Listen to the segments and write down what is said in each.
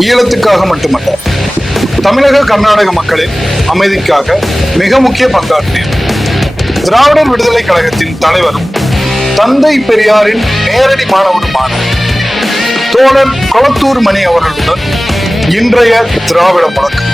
ஈழத்துக்காக மட்டுமல்ல தமிழக கர்நாடக மக்களின் அமைதிக்காக மிக முக்கிய பங்காற்றியவர். திராவிடர் விடுதலை கழகத்தின் தலைவரும் தந்தை பெரியாரின் நேரடி மாணவருமான தோழர் கொளத்தூர் மணி அவர்களுடன் இன்றைய திராவிட முழக்கம்.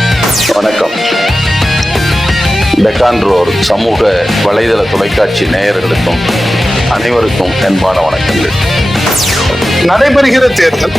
வணக்கம். டெக்கான்ரோர் சமூக வலைதள தொலைக்காட்சி நேயர்களுக்கும் அனைவருக்கும் அன்பான வணக்கங்கள். நடைபெறுகிற தேர்தல்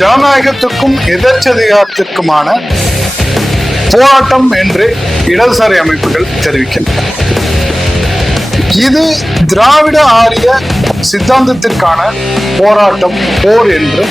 ஜனநாயகத்திற்கும் எதர்ச்சதிகாரத்திற்குமான போராட்டம் என்று இடதுசாரி அமைப்புகள் தெரிவிக்கின்றன. இது திராவிட ஆரிய சித்தாந்தத்திற்கான போராட்டம் போர் என்று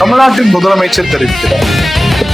தமிழ்நாட்டின் முதலமைச்சர் தெரிவிக்கிறார்.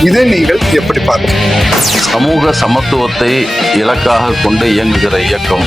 இதை நீங்கள் எப்படி பார்க்க சமூக சமத்துவத்தை இலக்காக கொண்டு இயங்குகிற இயக்கம்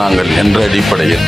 நாங்கள் என்ற அடிப்படையில்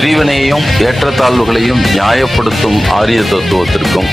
பிரிவினையும் ஏற்றத்தாழ்வுகளையும் நியாயப்படுத்தும் ஆரிய தத்துவத்திற்கும்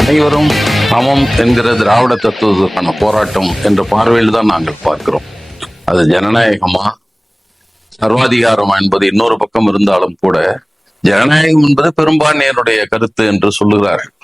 அனைவரும் சமம் என்கிற திராவிட தத்துவத்திற்கான போராட்டம் என்ற பார்வையில் தான் நாங்கள் பார்க்கிறோம். அது ஜனநாயகமா? சர்வாதிகாரமா என்பது இன்னொரு பக்கம் இருந்தாலும் கூட ஜனநாயகம் என்பது பெரும்பான்மையினுடைய கருத்து என்று சொல்லுகிறார்கள்.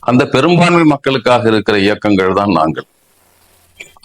அந்த பெரும்பான்மை மக்களுக்காக இருக்கிற இயக்கங்கள் தான் நாங்கள்.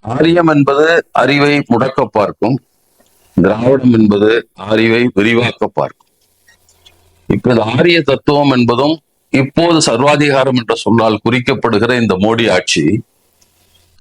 ஆரியம் என்பது அறிவை முடக்க பார்க்கும் திராவிடம் என்பது அறிவை விரிவாக்க பார்க்கும். இப்ப இந்த ஆரிய தத்துவம் என்பதும் இப்போது சர்வாதிகாரம் என்ற சொல்லால் குறிக்கப்படுகிற இந்த மோடி ஆட்சி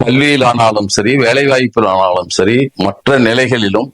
கல்வியில் ஆனாலும் சரி வேலை வாய்ப்பில் ஆனாலும் சரி மற்ற நிலைகளிலும்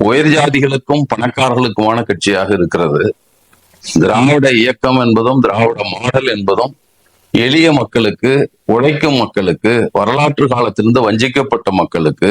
உயர் ஜாதிகளுக்கும் பணக்காரர்களுக்குமான கட்சியாக இருக்கிறது. திராவிட இயக்கம் என்பதும் திராவிட மாடல் என்பதும் எளிய மக்களுக்கு உழைக்கும் மக்களுக்கு வரலாற்று காலத்திலிருந்து வஞ்சிக்கப்பட்ட மக்களுக்கு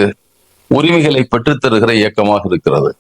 உரிமைகளை பெற்றுத்தருகிற இயக்கமாக இருக்கிறது.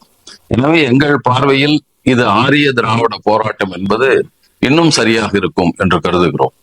எனவே எங்கள் பார்வையில் இது ஆரிய திராவிட போராட்டம் என்பது இன்னும் சரியாக இருக்கும் என்று கருதுகிறோம்.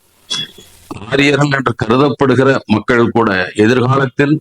ஆரியர்கள் என்று கருதப்படுகிற மக்கள் கூட எதிர்காலத்தில்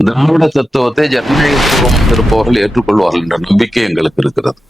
திராவிட தத்துவத்தை ஜனநாயகத்துவம் இருப்பவர்கள் ஏற்றுக்கொள்வார்கள் என்ற நம்பிக்கை எங்களுக்கு இருக்கிறது.